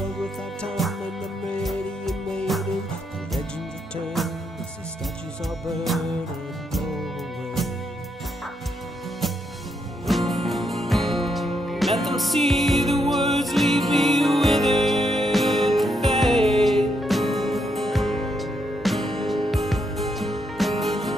world without time and. The legends return as the statues are. Let them see the words leave me withered fade.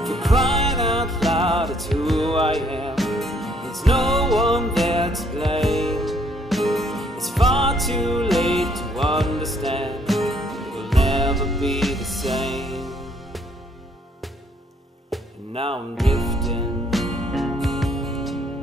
For crying out loud, it's who I am. Too late to understand. It'll never be the same. And now I'm drifting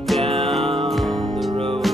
down the road.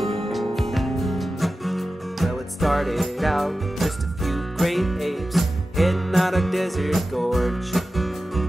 Well, it started out just a few great apes heading out a desert gorge.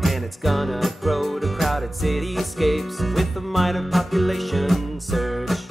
And it's gonna grow to crowded cityscapes with the might of population surge.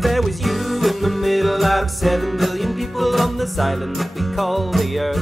There was you in the middle out of seven island that we call the Earth.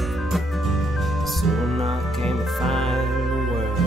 Soon I came to find the world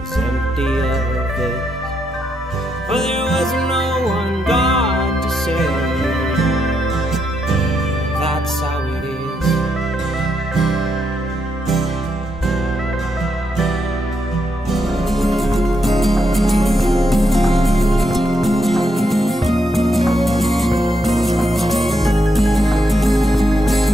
was empty of this. For there was no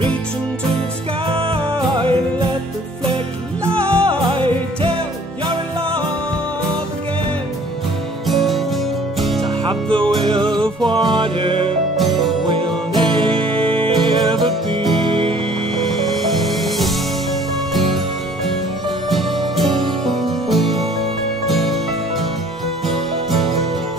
Reach into the sky, let reflect light. Tell love again. To have the will of water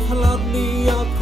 hladný alkohol.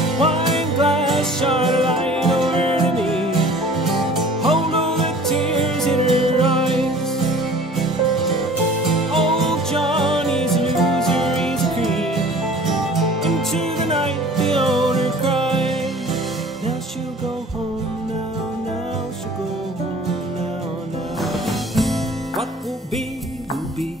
What will be, will be.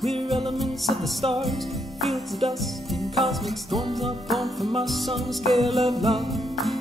We're elements of the stars, fields of dust, and cosmic storms are born from on the scale of love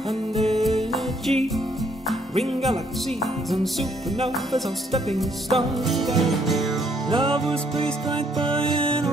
and energy. Ring galaxies and supernovas are stepping stones. Love was prescribed by an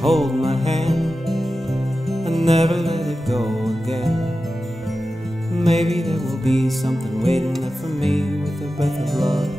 Hold my hand and never let it go again. Maybe there will be something waiting there for me with a breath of love.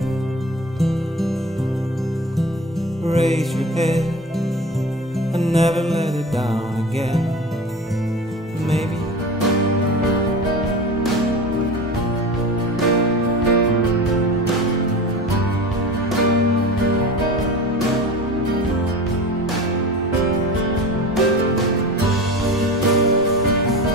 Raise your head and never let it down again.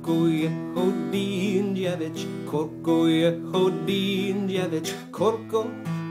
Korkuje Korko Jechodinjevich, Korko Jechodinjevich, Korko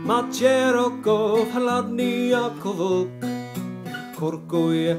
macie roko hladný ako vlk. Korko korkuje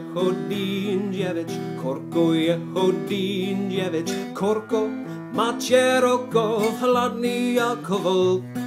Korko Jechodinjevich, Korko macie roko hladný ako vlk.